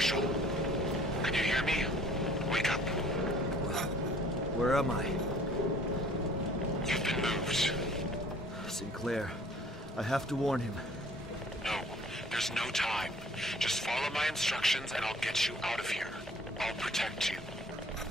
Marshall. Can you hear me? Wake up. Where am I? You've been moved. Sinclair. I have to warn him. No, there's no time. Just follow my instructions and I'll get you out of here. I'll protect you.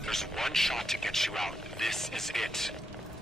There's one shot to get you out. This is it.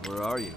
Where are you?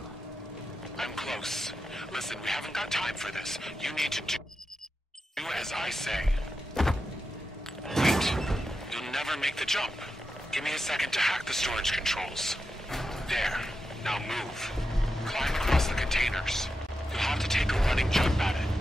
I'm close. Listen, we haven't got time for this. You need to do, do as I say. Never make the jump. Give me a second to hack the storage controls. There. Now move. Climb across the containers. You'll have to take a running jump at it.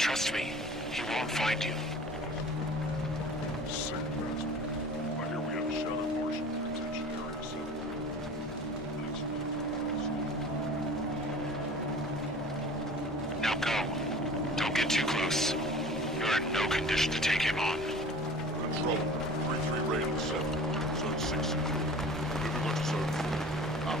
Zone 6 Moving on to zone 4. Out.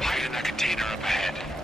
Hide in that container up ahead.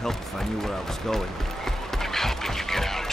Help if I knew where I was going. I'm helping you get out.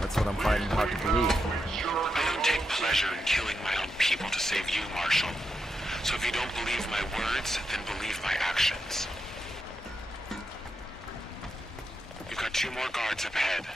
That's what I'm finding hard to believe. I don't take pleasure in killing my own people to save you, Marshal. So if you don't believe my words, then believe my actions. You've got two more guards up ahead.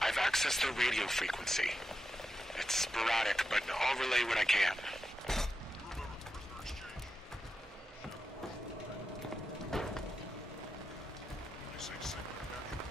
I've accessed their radio frequency. It's sporadic, but I'll relay what I can. They say sick natural.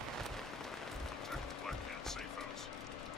Protect the Black Hand safe house.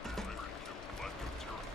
Later to kill the Black Hand terror.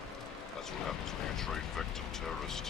That's what happens when you trade victim terrorist.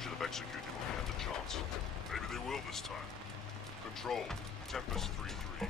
Should have executed when we had the chance. Maybe they will this time. Control. Tempest 3-3.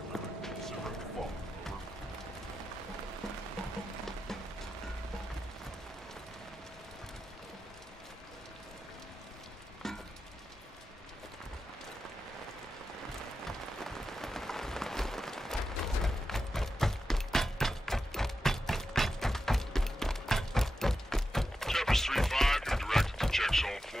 Tempest 3-5, you're directed to check Zone 4.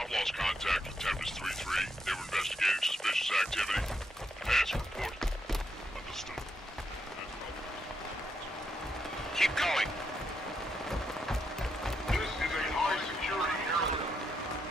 I've lost contact with Tempest 3-3. They were investigating suspicious activity. Advance report. Understood. Keep going. This is a high security area.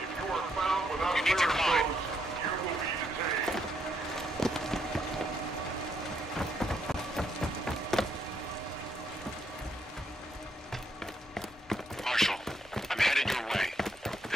If you are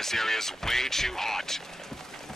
This area's way too hot.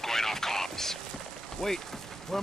Going off comms. Wait,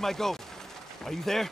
where am I going? Are you there?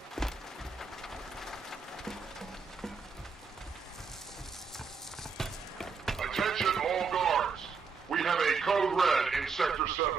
Attention all guards. We have a code red in Sector 7.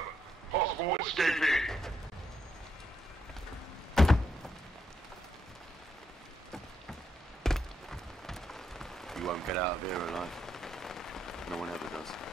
Possible escapee. You won't get out of here alive. No one ever does.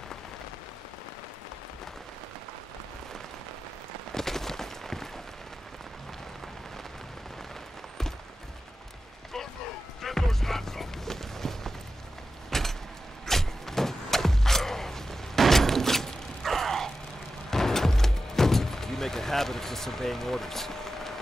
Disobeying orders.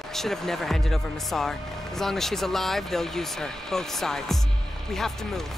I should have never handed over Massar. As long as she's alive, they'll use her. Both sides. We have to move.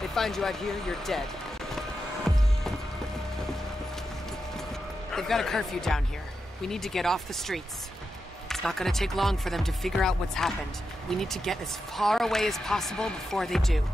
They find you out here, you're dead. They've got a curfew down here. We need to get off the streets. It's not gonna take long for them to figure out what's happened. We need to get as far away as possible before they do.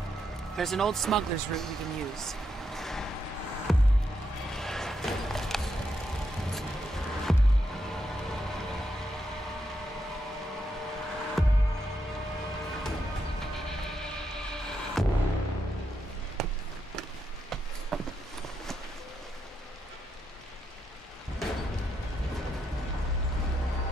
There's an old smuggler's route we can use.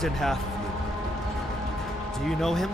Vektan half. Do you know him?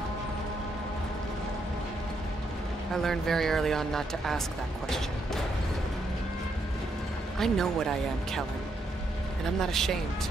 I learned very early on not to ask that question. I know what I am, Kellan, and I'm not ashamed.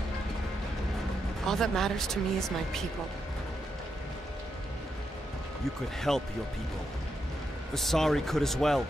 All that matters to me is my people. You could help your people. Visari could as well.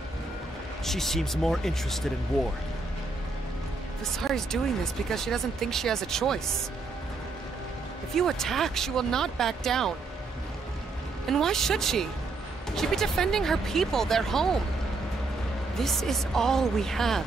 She seems more interested in war. Visari's doing this because she doesn't think she has a choice. If you attack, she will not back down. And why should she? She'd be defending her people, their home. This is all we have.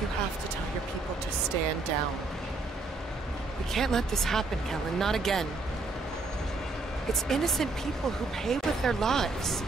You have to tell your people to stand down. We can't let this happen, Kellan, not again. It's innocent people who pay with their lives.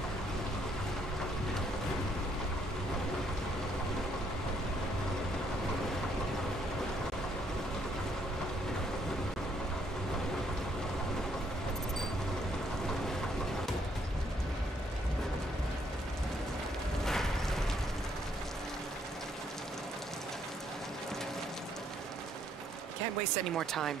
Can't waste any more time.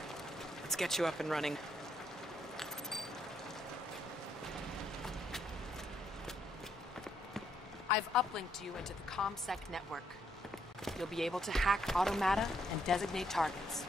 Let's get you up and running. I've uplinked you into the ComSec network. You'll be able to hack Automata and designate targets.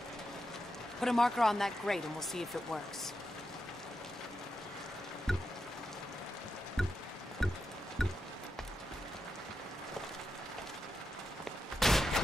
Put a marker on that grate and we'll see if it works.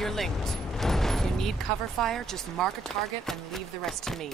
You're linked. If you need cover fire, just mark a target and leave the rest to me.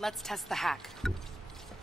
Let's test the hack.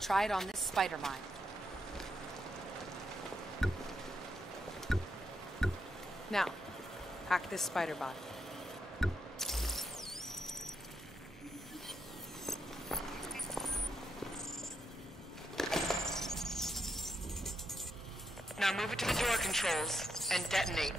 Try it on this spider mine. Now, hack this spider bot. Controls and detonate.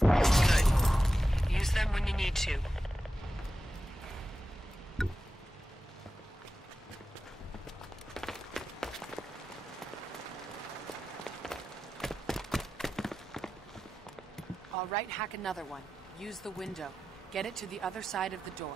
Good. Use them when you need to. All right, hack another one. Use the window. Get it to the other side of the door.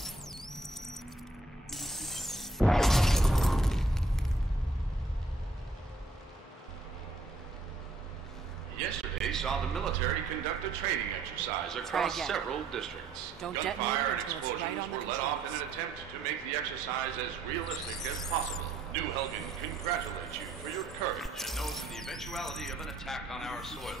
Conduct a training exercise across several districts. Don't Gunfire and it's right explosions were let off in an attempt to make the exercise as realistic as possible. New Helghan congratulates you for your courage and knows in the eventuality of an attack on our soil,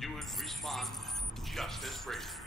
you would respond just as bravely.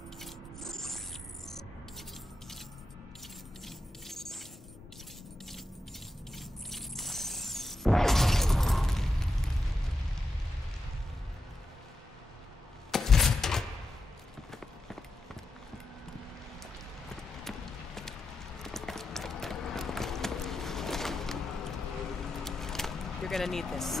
Gonna need this.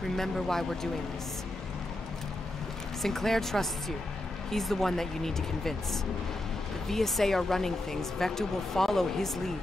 Remember why we're doing this. Sinclair trusts you. He's the one that you need to convince. The VSA are running things. Vekta will follow his lead.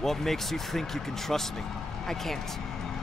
What makes you think you can trust me? I can't.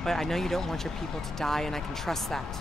But I know you don't want your people to die, and I can trust that.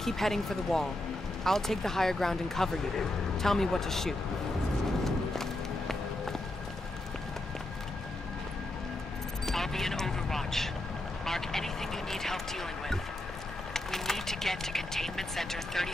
Keep heading for the wall. I'll take the higher ground and cover you. Tell me what to shoot.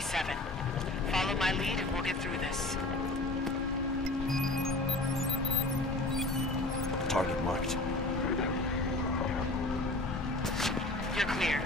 7. Follow my lead and we'll get through this. Target marked. You're clear.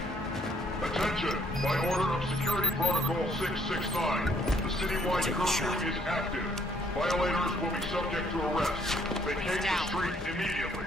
Attention! By order of Security Protocol 669, the citywide curfew is active. Violators will be subject to arrest. Vacate the street immediately.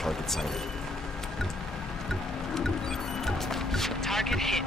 Target sighted. Target hit.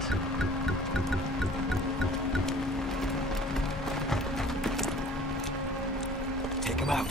Take him out.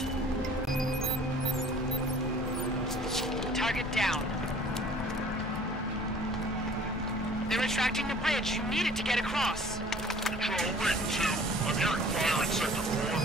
Target down. They're attracting the bridge. You need it to get across. Control, Raiden 2. I'm hearing fire in Sector 4.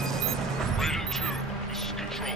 Raiden 2, this is Control.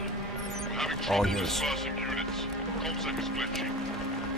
I'm having All trouble dispersing units. Comsec is glitchy.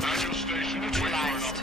Manual station, wait for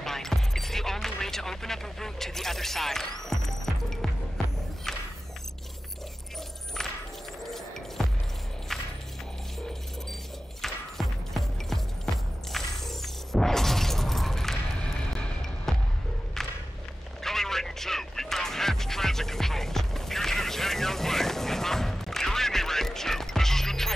mine. It's the only way to open up a route to the other side.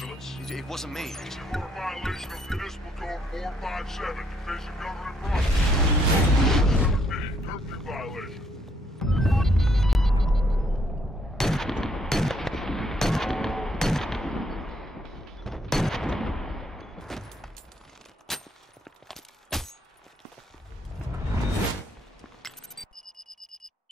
Insolence? it, it wasn't me. Are a violation of Municipal Code 457, facing government property. 7B, curfew violation.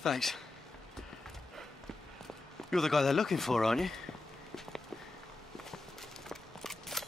Thanks. You're the guy they're looking for, aren't you?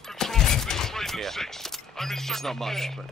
Control, this is Raven Yeah. 6. I'm in Sector not much, but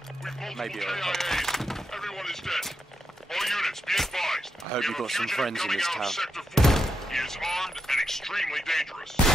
maybe it'll help. Everyone is dead. All units, be advised. I hope you've got some friends in this town. He is armed and extremely dangerous.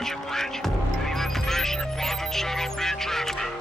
The detention information and quadrant setup being transmitted.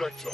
Sector.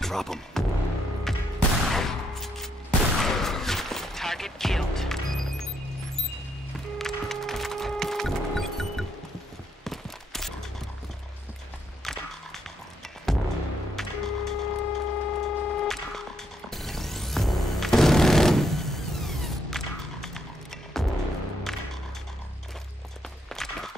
Drop him.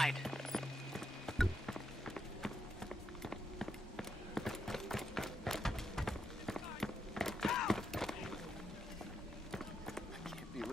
Side.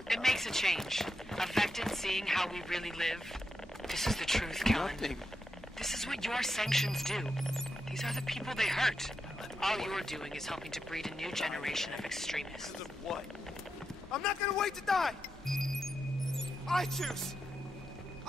It makes a change. Affected seeing how we really live. This is the truth, Kellan. nothing. This is what your sanctions do. These are the people they hurt. All you're doing is helping to breed a new generation of extremists. What? I'm not gonna wait to die! I choose!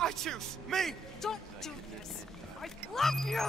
I choose! Me! Don't do this. I love you.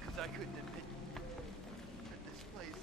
Because I couldn't admit that this place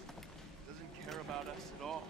doesn't care about us at all.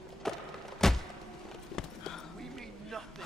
We mean nothing.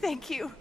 Thank you.